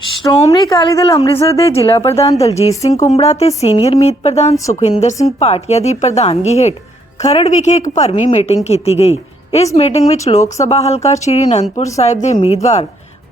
ਸ਼੍ਰੋਮਣੀ ਅਕਾਲੀ ਦਲ ਅੰਮ੍ਰਿਤਸਰ ਦੇ ਜ਼ਿਲ੍ਹਾ ਪ੍ਰਧਾਨ ਦਲਜੀਤ ਸਿੰਘ ਕੁੰਬੜਾ ਤੇ ਸੀਨੀਅਰ ਮੀਤ ਪ੍ਰਧਾਨ ਸੁਖਵਿੰਦਰ ਸਿੰਘ ਭਾਟੀਆ ਦੀ ਪ੍ਰਧਾਨਗੀ ਹੇਠ ਖਰੜ ਵਿਖੇ ਇੱਕ ਭਰਵੀਂ ਮੀਟਿੰਗ ਕੀਤੀ ਗਈ। ਇਸ ਮੀਟਿੰਗ ਵਿੱਚ ਲੋਕ ਸਭਾ ਹਲਕਾ ਸ਼੍ਰੀ ਅਨੰਦਪੁਰ ਸਾਹਿਬ ਦੇ ਉਮੀਦਵਾਰ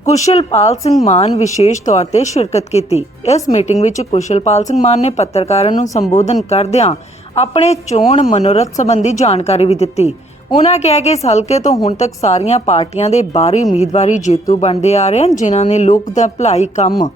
ਕੁਸ਼ਲਪਾਲ ਸਿੰਘ ਮਾਨ ਵਿਸ਼ੇਸ਼ ਤੌਰ ਤੇ ਸ਼ਿਰਕਤ ਕੀਤੀ। ਇਸ ਮੀਟਿੰਗ ਵਿੱਚ ਕੁਸ਼ਲਪਾਲ ਸਿੰਘ ਮਾਨ ਨੇ ਪੱਤਰਕਾਰਾਂ ਨੂੰ ਸੰਬੋਧਨ ਕਰਦਿਆਂ ਆਪਣੇ ਚੋਣ ਮਨੋਰਥ ਸੰਬੰਧੀ ਜਾਣਕਾਰੀ ਵੀ ਦਿੱਤੀ। ਉਹਨਾਂ ਕਿਹਾ ਕਿ ਇਸ ਹਲਕੇ ਤੋਂ ਹੁਣ ਤੱਕ ਸਾਰੀਆਂ ਪਾਰਟੀਆਂ ਦੇ ਬਾਹਰੀ ਉਮੀਦਵਾਰੀ ਜੇਤੂ ਬਣਦੇ ਆ ਰਹੇ ਹਨ, ਜਿਨ੍ਹਾਂ ਨੇ ਲੋਕ ਦਾ ਭਲਾਈ ਕੰਮ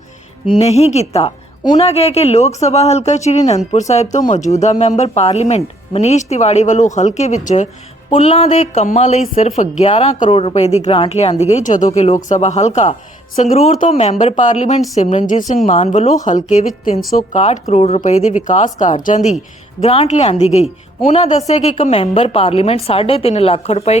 ਨਹੀਂ ਕੀਤਾ। ਉਹਨਾਂ ਕਿਹਾ ਕਿ ਲੋਕ ਸਭਾ ਹਲਕਾ ਸ਼੍ਰੀ ਅਨੰਦਪੁਰ ਸਾਹਿਬ ਤੋਂ ਮੌਜੂਦਾ ਮੈਂਬਰ ਪਾਰਲੀਮੈਂਟ ਮਨੀਸ਼ ਤਿਵਾੜੀ ਵੱਲੋਂ ਹਲਕੇ ਵਿੱਚ ਪੁੱਲਾਂ ਦੇ ਕੰਮਾਂ ਲਈ ਸਿਰਫ 11 ਕਰੋੜ ਰੁਪਏ ਦੀ ਗ੍ਰਾਂਟ ਲਿਆਂਦੀ ਗਈ, ਜਦੋਂ ਕਿ ਲੋਕ ਸਭਾ ਹਲਕਾ ਸੰਗਰੂਰ ਤੋਂ ਮੈਂਬਰ ਪਾਰਲੀਮੈਂਟ ਸਿਮਰਨਜੀਤ ਸਿੰਘ ਮਾਨ ਵੱਲੋਂ ਹਲਕੇ ਵਿੱਚ 361 ਕਰੋੜ ਰੁਪਏ ਦੇ ਵਿਕਾਸ ਕਾਰਜਾਂ ਦੀ ਗ੍ਰਾਂਟ ਲਿਆਂਦੀ ਗਈ। ਉਹਨਾਂ ਦੱਸਿਆ ਕਿ ਇੱਕ ਮੈਂਬਰ ਪਾਰਲੀਮੈਂਟ 3.5 ਲੱਖ ਰੁਪਏ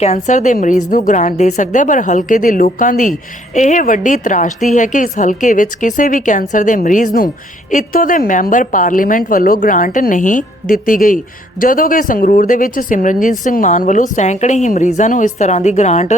ਕੈਂਸਰ ਦੇ ਮਰੀਜ਼ ਨੂੰ ਗ੍ਰਾਂਟ ਦੇ ਸਕਦਾ ਹੈ, ਪਰ ਹਲਕੇ ਦੇ ਲੋਕਾਂ ਦੀ ਇਹ ਵੱਡੀ ਤਰਾਸ਼ਦੀ ਹੈ ਕਿ ਇਸ ਹਲਕੇ ਵਿੱਚ ਕਿਸੇ ਵੀ ਕੈਂਸਰ ਦੇ ਮਰੀਜ਼ ਨੂੰ ਇੱਥੋਂ ਦੇ ਮੈਂਬਰ ਪਾਰਲੀਮੈਂਟ ਵੱਲੋਂ ਗ੍ਰਾਂਟ ਨਹੀਂ ਦਿੱਤੀ ਗਈ। ਜਦੋਂ ਕਿ ਸੰਗਰੂਰ ਦੇ ਵਿੱਚ ਸਿਮਰਨਜੀਤ ਸਿੰਘ ਮਾਨ ਵੱਲੋਂ ਸੈਂਕੜੇ ਹੀ ਮਰੀਜ਼ਾਂ ਨੂੰ ਇਸ ਤਰ੍ਹਾਂ ਦੀ ਗ੍ਰਾਂਟ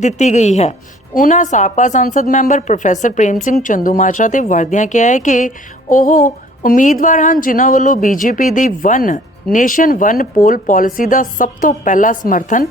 ਦਿੱਤੀ ਗਈ ਹੈ। ਉਹਨਾਂ ਸਾਬਕਾ ਸੰਸਦ ਮੈਂਬਰ ਪ੍ਰੋਫੈਸਰ ਪ੍ਰੇਮ ਸਿੰਘ ਚੰਦੂਮਾਜਰਾ ਤੇ ਵਰਦਿਆਂ ਕਿਹਾ ਹੈ ਕਿ ਉਹ ਉਮੀਦਵਾਰ ਹਨ ਜਿਨ੍ਹਾਂ ਵੱਲੋਂ ਬੀਜੇਪੀ ਦੀ one, nation one poll policy ਦਾ ਸਭ ਤੋਂ ਪਹਿਲਾ ਸਮਰਥਨ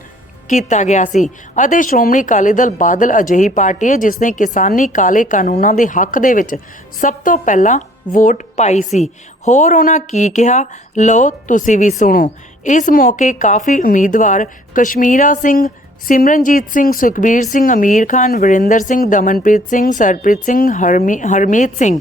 ਕੀਤਾ ਗਿਆ ਸੀ ਅਤੇ ਸ਼੍ਰੋਮਣੀ ਅਕਾਲੀ ਦਲ ਬਾਦਲ ਅਜਿਹੀ ਪਾਰਟੀ ਹੈ ਜਿਸ ਨੇ ਕਿਸਾਨੀ ਕਾਲੇ ਕਾਨੂੰਨਾਂ ਦੇ ਹੱਕ ਦੇ ਵਿੱਚ ਸਭ ਤੋਂ ਪਹਿਲਾਂ ਵੋਟ ਪਾਈ ਸੀ। ਹੋਰ ਉਹਨਾਂ ਕੀ ਕਿਹਾ? ਲਓ ਤੁਸੀਂ ਵੀ ਸੁਣੋ। ਇਸ ਮੌਕੇ ਕਾਫੀ ਉਮੀਦਵਾਰ ਕਸ਼ਮੀਰਾ ਸਿੰਘ ਸਿਮਰਨਜੀਤ ਸਿੰਘ ਸੁਖਬੀਰ ਸਿੰਘ ਅਮੀਰ ਖਾਨ ਵਰਿੰਦਰ ਸਿੰਘ ਦਮਨਪ੍ਰੀਤ ਸਿੰਘ ਸਰਪ੍ਰੀਤ ਸਿੰਘ ਹਰਮੀ- ਹਰਮੀਤ ਸਿੰਘ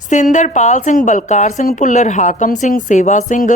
ਸਤਿੰਦਰਪਾਲ ਸਿੰਘ ਬਲਕਾਰ ਸਿੰਘ ਭੁੱਲਰ ਹਾਕਮ ਸਿੰਘ ਸੇਵਾ ਸਿੰਘ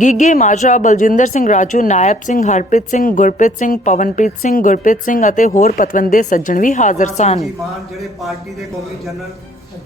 ਗੀਗੇ ਮਾਜਰਾ ਬਲਜਿੰਦਰ ਸਿੰਘ ਰਾਜੂ ਨਾਇਬ ਸਿੰਘ ਹਰਪ੍ਰੀਤ ਸਿੰਘ ਗੁਰਪ੍ਰੀਤ ਸਿੰਘ ਪਵਨਪ੍ਰੀਤ ਸਿੰਘ ਗੁਰਪ੍ਰੀਤ ਸਿੰਘ ਅਤੇ ਹੋਰ ਪਤਵੰਦੇ ਸੱਜਣ ਵੀ ਹਾਜ਼ਰ ਸਨ। ਮਾਨ ਜਿਹੜੇ ਪਾਰਟੀ ਦੇ ਕੌਮੀ ਜਨਰਲ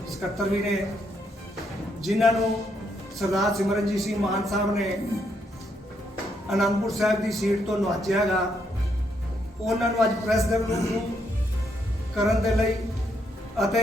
ਸਕੱਤਰ ਵੀ ਨੇ ਜਿਨ੍ਹਾਂ ਨੂੰ ਸਰਦਾਰ ਸਿਮਰਨਜੀਤ ਸਿੰਘ ਮਾਨ ਸਾਹਿਬ ਨੇ ਅਨੰਦਪੁਰ ਸਾਹਿਬ ਦੀ ਸੀਟ ਤੋਂ ਨਵਾਜਿਆਗਾ। ਉਹਨਾਂ ਨੂੰ ਅੱਜ ਪ੍ਰੈਸ ਦੇ ਰੂਬਰੂ ਕਰਨ ਦੇ ਲਈ ਅਤੇ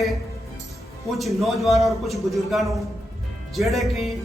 ਕੁਝ ਨੌਜਵਾਨ ਔਰ ਕੁਝ ਬਜ਼ੁਰਗਾਂ ਨੂੰ ਜਿਹੜੇ ਕਿ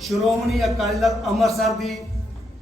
ਸ਼੍ਰੋਮਣੀ ਅਕਾਲੀ ਦਲ ਅੰਮ੍ਰਿਤਸਰ ਦੀ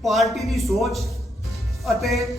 ਪਾਰਟੀ ਦੀ ਸੋਚ ਅਤੇ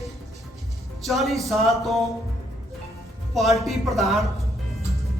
40 ਸਾਲ ਤੋਂ ਪਾਰਟੀ ਪ੍ਰਧਾਨ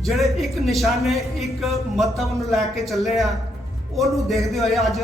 ਜਿਹੜੇ ਇੱਕ ਨਿਸ਼ਾਨੇ, ਇੱਕ ਮਹੱਤਵ ਨੂੰ ਲੈ ਕੇ ਚੱਲੇ ਆ, ਉਹਨੂੰ ਦੇਖਦੇ ਹੋਏ ਅੱਜ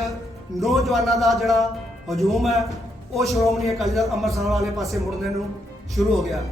ਨੌਜਵਾਨਾਂ ਦਾ ਜਿਹੜਾ ਹਜੂਮ ਹੈ, ਉਹ ਸ਼੍ਰੋਮਣੀ ਅਕਾਲੀ ਦਲ ਅੰਮ੍ਰਿਤਸਰ ਵਾਲੇ ਪਾਸੇ ਮੁੜਨੇ ਨੂੰ ਸ਼ੁਰੂ ਹੋ ਗਿਆ।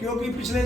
ਕਿਉਂਕਿ ਪਿਛਲੇ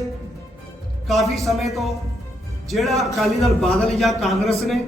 ਕਾਫੀ ਸਮੇਂ ਤੋਂ ਜਿਹੜਾ ਅਕਾਲੀ ਦਲ ਬਾਦਲ ਜਾਂ ਕਾਂਗਰਸ ਨੇ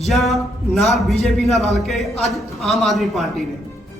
ਜਾਂ ਨਾਲ ਬੀਜੇਪੀ ਨਾਲ ਰਲ ਕੇ ਅੱਜ ਆਮ ਆਦਮੀ ਪਾਰਟੀ ਨੇ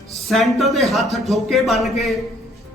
ਸੈਂਟਰ ਦੇ ਹੱਥ ਠੋਕੇ ਬਣ ਕੇ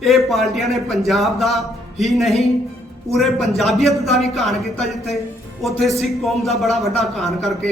ਇਹ ਪਾਰਟੀਆਂ ਨੇ ਪੰਜਾਬ ਦਾ ਹੀ ਨਹੀਂ, ਪੂਰੇ ਪੰਜਾਬੀਅਤ ਦਾ ਵੀ ਘਾਣ ਕੀਤਾ ਜਿੱਥੇ। ਉੱਥੇ ਸਿੱਖ ਕੌਮ ਦਾ ਬੜਾ ਵੱਡਾ ਘਾਣ ਕਰਕੇ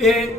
ਇਹ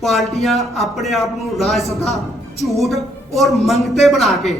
ਪਾਰਟੀਆਂ ਆਪਣੇ ਆਪ ਨੂੰ ਰਾਜ ਸੱਤਾ, ਝੂਠ ਔਰ ਮੰਗਤੇ ਬਣਾ ਕੇ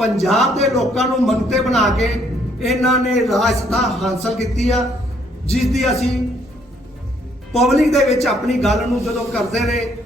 ਪੰਜਾਬ ਦੇ ਲੋਕਾਂ ਨੂੰ ਮੰਗਤੇ ਬਣਾ ਕੇ ਇਹਨਾਂ ਨੇ ਰਾਜ ਸੱਤਾ ਹਾਸਲ ਕੀਤੀ ਆ, ਜਿਸ ਦੀ ਅਸੀਂ ਪਬਲਿਕ ਦੇ ਵਿੱਚ ਆਪਣੀ ਗੱਲ ਨੂੰ ਜਦੋਂ ਕਰਦੇ ਰਹੇ,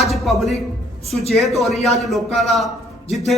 ਅੱਜ ਪਬਲਿਕ ਸੁਚੇਤ ਹੋ ਰਹੀ ਆ, ਅੱਜ ਲੋਕਾਂ ਦਾ ਜਿੱਥੇ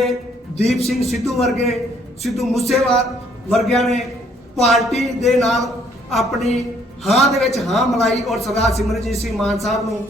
ਦੀਪ ਸਿੰਘ ਸਿੱਧੂ ਵਰਗੇ, ਸਿੱਧੂ ਮੂਸੇਵਾਲ ਵਰਗਿਆਂ ਨੇ ਪਾਰਟੀ ਦੇ ਨਾਲ ਆਪਣੀ ਹਾਂ ਦੇ ਵਿੱਚ ਹਾਂ ਮਲਾਈ ਔਰ ਸਰਦਾਰ ਸਿਮਰਨਜੀਤ ਸਿੰਘ ਮਾਨ ਸਾਹਿਬ ਨੂੰ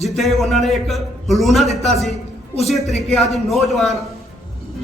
ਜਿੱਥੇ ਉਹਨਾਂ ਨੇ ਇੱਕ ਹਲੂਣਾ ਦਿੱਤਾ ਸੀ, ਉਸੇ ਤਰੀਕੇ ਅੱਜ ਨੌਜਵਾਨ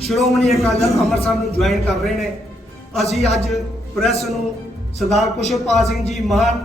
ਸ਼੍ਰੋਮਣੀ ਅਕਾਲੀ ਦਲ ਅੰਮ੍ਰਿਤਸਰ ਨੂੰ ਜੁਆਇਨ ਕਰ ਰਹੇ ਨੇ। ਅਸੀਂ ਅੱਜ ਪ੍ਰੈਸ ਨੂੰ ਸਰਦਾਰ ਕੁਸ਼ਲਪਾਲ ਸਿੰਘ ਜੀ ਮਾਨ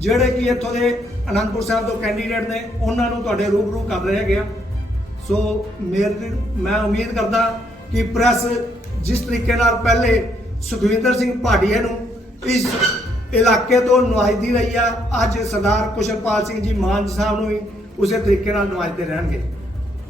ਜਿਹੜੇ ਕਿ ਇੱਥੋਂ ਦੇ ਅਨੰਦਪੁਰ ਸਾਹਿਬ ਤੋਂ ਕੈਂਡੀਡੇਟ ਨੇ, ਉਹਨਾਂ ਨੂੰ ਤੁਹਾਡੇ ਰੂਬਰੂ ਕਰ ਰਹੇ ਹੈਗੇ ਆ। ਸੋ ਮੇਰੇ ਮੈਂ ਉਮੀਦ ਕਰਦਾ ਕਿ ਪ੍ਰੈਸ ਜਿਸ ਤਰੀਕੇ ਨਾਲ ਪਹਿਲੇ ਸੁਖਵਿੰਦਰ ਸਿੰਘ ਭਾਟੀਆ ਨੂੰ ਇਸ ਇਲਾਕੇ ਤੋਂ ਨਵਾਜਦੀ ਰਹੀ ਆ, ਅੱਜ ਸਰਦਾਰ ਕੁਸ਼ਲਪਾਲ ਸਿੰਘ ਜੀ ਮਾਨ ਸਾਹਿਬ ਨੂੰ ਵੀ ਉਸੇ ਤਰੀਕੇ ਨਾਲ ਨਵਾਜਦੇ ਰਹਿਣਗੇ।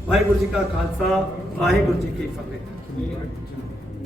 ਵਾਹਿਗੁਰੂ ਜੀ ਕਾ ਖਾਲਸਾ, ਵਾਹਿਗੁਰੂ ਜੀ ਕੀ ਫਤਿਹ।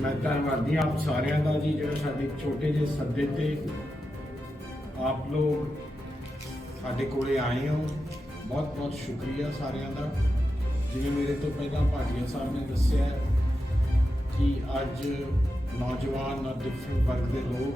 ਮੈਂ ਧੰਨਵਾਦੀ ਹਾਂ ਆਪ ਸਾਰਿਆਂ ਦਾ ਜੀ, ਜਿਹੜਾ ਸਾਡੇ ਛੋਟੇ ਜਿਹੇ ਸੱਦੇ ਤੇ ਆਪ ਲੋਗ ਸਾਡੇ ਕੋਲੇ ਆਏ ਹੋ। ਬਹੁਤ ਬਹੁਤ ਸ਼ੁਕਰੀਆ ਸਾਰਿਆਂ ਦਾ। ਜਿਵੇਂ ਮੇਰੇ ਤੋਂ ਪਹਿਲਾਂ ਭਾਟੀਆ ਸਾਹਿਬ ਨੇ ਦੱਸਿਆ ਕਿ ਅੱਜ ਨੌਜਵਾਨ ਔਰ ਡਿਫਰੈਂਟ ਵਰਗ ਦੇ ਲੋਕ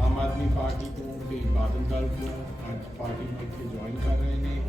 ਆਮ ਆਦਮੀ ਪਾਰਟੀ ਤੋਂ ਤੇ ਬਾਦਲ ਦਲ ਤੋਂ ਅੱਜ ਪਾਰਟੀ ਨੂੰ ਇੱਥੇ ਜੁਆਇਨ ਕਰ ਰਹੇ ਨੇ।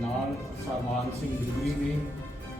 ਨਾਲ ਸਰਮਾਨ ਸਿੰਘ ਡਿਗਰੀ ਨੇ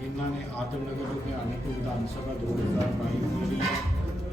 ਇਹਨਾਂ ਨੇ ਆਤਮਨਗਰ ਲੁਧਿਆਣੇ ਤੋਂ ਵਿਧਾਨ ਸਭਾ 2022 ਜਿਹੜੀ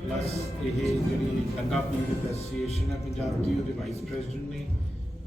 ਪਲੱਸ ਇਹ ਜਿਹੜੀ ਲੰਗਾ ਪੀੜਤ ਐਸੋਸੀਏਸ਼ਨ ਹੈ ਪੰਜਾਬ ਦੀ, ਉਹਦੇ ਵਾਈਸ ਪ੍ਰੈਜ਼ੀਡੈਂਟ ਨੇ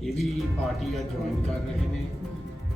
ਇਹ ਵੀ ਪਾਰਟੀ ਆ ਜੁਆਇਨ ਕਰ ਰਹੇ ਨੇ।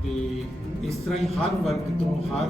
ਤੇ ਇਸ ਤਰ੍ਹਾਂ ਹੀ ਹਰ ਵਰਗ ਤੋਂ ਹਰ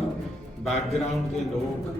ਬੈਕਗ੍ਰਾਉਂਡ ਦੇ ਲੋਕ,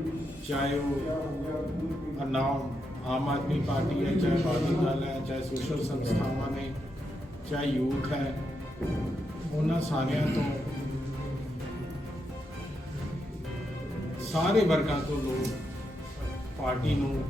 ਚਾਹੇ ਉਹ ਨਾਮ ਆਮ ਆਦਮੀ ਪਾਰਟੀ ਹੈ, ਚਾਹੇ ਬਾਦਲ ਦਲ ਹੈ, ਚਾਹੇ ਸੋਸ਼ਲ ਸੰਸਥਾਵਾਂ ਨੇ, ਚਾਹੇ ਯੂਥ ਹੈ ਉਹਨਾਂ ਸਾਰਿਆਂ ਤੋਂ ਸਾਰੇ ਵਰਗਾਂ ਤੋਂ ਲੋਕ ਪਾਰਟੀ ਨੂੰ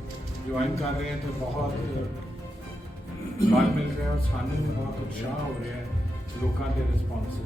ਜੁਆਇਨ ਕਰ ਰਹੇ ਹਨ ਤੇ ਬਹੁਤ ਬਲ ਮਿਲ ਰਿਹਾ ਔਰ ਸਾਨੂੰ ਵੀ ਬਹੁਤ ਉਤਸ਼ਾਹ ਹੋ ਰਿਹਾ ਹੈ ਲੋਕਾਂ ਦੇ ਰਿਸਪੌਂਸ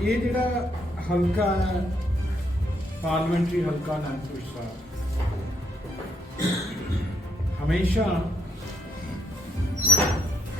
ਇਹ ਜਿਹੜਾ ਹਲਕਾ ਹੈ ਪਾਰਲੀਮੈਂਟਰੀ ਹਲਕਾ ਅਨੰਦਪੁਰ ਸਾਹਿਬ, ਹਮੇਸ਼ਾ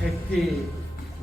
ਇੱਥੇ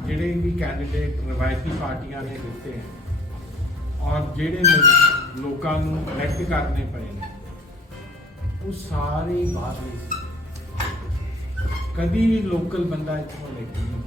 ਜਿਹੜੇ ਵੀ ਕੈਂਡੀਡੇਟ ਰਵਾਇਤੀ ਪਾਰਟੀਆਂ ਨੇ ਦਿੱਤੇ ਹੈ ਔਰ ਜਿਹੜੇ ਲੋਕਾਂ ਨੂੰ ਇਲੈਕਟ ਕਰਨੇ ਪਏ ਨੇ, ਉਹ ਸਾਰੇ ਬਾਹਰ ਦੇ ਕਦੀ ਵੀ ਲੋਕਲ ਬੰਦਾ ਇੱਥੋਂ ਲੈ ਕੇ ਨਹੀਂ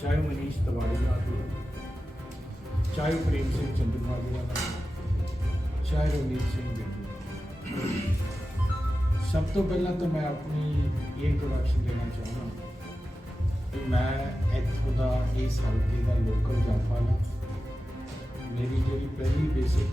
ਚਾਹੇ ਉਹ ਮਨੀਸ਼ ਤਿਵਾੜੀ ਦਾ ਹੋਵੇ, ਚਾਹੇ ਉਹ ਪ੍ਰੇਮ ਸਿੰਘ ਚੰਦੂਮਾਜਰਾ ਦਾ ਚਾਹੇ ਰਣਜੀਤ ਸਿੰਘ ਬਿੱਟੂ ਸਭ ਤੋਂ ਪਹਿਲਾਂ ਤਾਂ ਮੈਂ ਆਪਣੀ ਇਹ ਇੰਟਰੋਡਕਸ਼ਨ ਦੇਣਾ ਚਾਹੁੰਦਾ ਕਿ ਮੈਂ ਇੱਥੋਂ ਦਾ ਇਸ ਹਲਕੇ ਦਾ ਲੋਕਲ ਜਾਪਾ ਹਾਂ। ਮੇਰੀ ਜਿਹੜੀ ਪਹਿਲੀ ਬੇਸਿਕ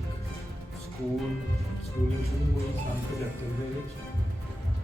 ਸਕੂਲ ਸਕੂਲਿੰਗ ਸ਼ੁਰੂ ਹੋਈ ਸੰਨ 75 ਦੇ ਵਿੱਚ।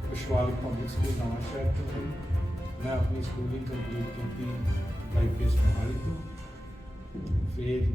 ਵਿਸ਼ਵਾਲ ਪਬਲਿਕ ਸਕੂਲ ਨਵਾਂ ਸ਼ਹਿਰ ਤੋਂ ਹੋਈ। ਮੈਂ ਆਪਣੀ ਸਕੂਲਿੰਗ ਕੰਪਲੀਟ ਕੀਤੀ ਬਾਈਪੀਐਸ ਮੋਹਾਲੀ ਤੋਂ। ਫਿਰ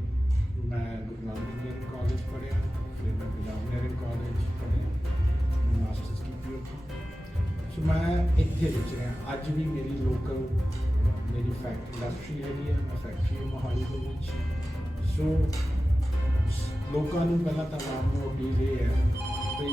ਮੈਂ ਗੁਰੂ ਨਾਨਕ ਇੰਜੀਨੀਅਰਿੰਗ ਕਾਲਜ ਪੜ੍ਹਿਆ। ਫਿਰ ਮੈਂ ਪੰਜਾਬ ਇੰਜੀਨੀਅਰਿੰਗ ਕਾਲਜ ਪੜ੍ਹਿਆ। ਮਾਸਟਰਸ ਕੀਤੀ ਉੱਥੇ। ਸੋ ਮੈਂ ਇੱਥੇ ਵਿੱਚ ਰਿਹਾ। ਅੱਜ ਵੀ ਮੇਰੀ ਲੋਕਲ ਮੇਰੀ ਫੈਕਟਰੀ ਇੰਡਸਟਰੀ ਹੈਗੀ ਹੈ, ਮੈਂ ਫੈਕਟਰੀ ਹੈ ਮੋਹਾਲੀ ਦੇ ਵਿੱਚ। ਸੋ ਲੋਕਾਂ ਨੂੰ ਪਹਿਲਾਂ ਤਾਂ ਨਾਮ ਨੂੰ ਅਪੀਲ ਇਹ ਹੈ ਕਿ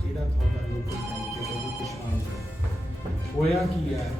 ਜਿਹੜਾ ਤੁਹਾਡਾ ਲੋਕਲ ਕੈਂਡੀਡੇਟ ਹੈ ਉਹ ਪਛਾਣ ਕਰੋ ਹੋਇਆ ਕੀ ਹੈ,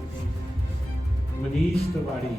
ਮਨੀਸ਼ ਤਿਵਾੜੀ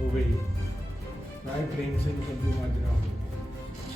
ਹੋਵੇ, ਚਾਹੇ ਪ੍ਰੇਮ ਸਿੰਘ ਚੰਦੂ ਮਾਜਰਾ ਹੋਵੇ,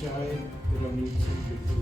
ਚਾਹੇ ਰਵਨੀਤ ਸਿੰਘ ਬਿੱਟੂ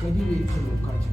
ਕਦੀ ਵੀ ਇੱਥੇ ਲੋਕਾਂ ਚ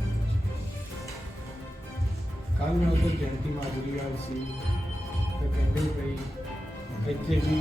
ਕੱਲ ਮੈਂ ਉਧਰ ਜਯੰਤੀ ਮਾਜਰੀ ਵਾਲ ਸੀ ਤਾਂ ਕਹਿੰਦੇ ਪਈ ਇੱਥੇ ਵੀ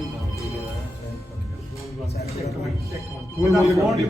ਉਹਦਾ ਫੋਨ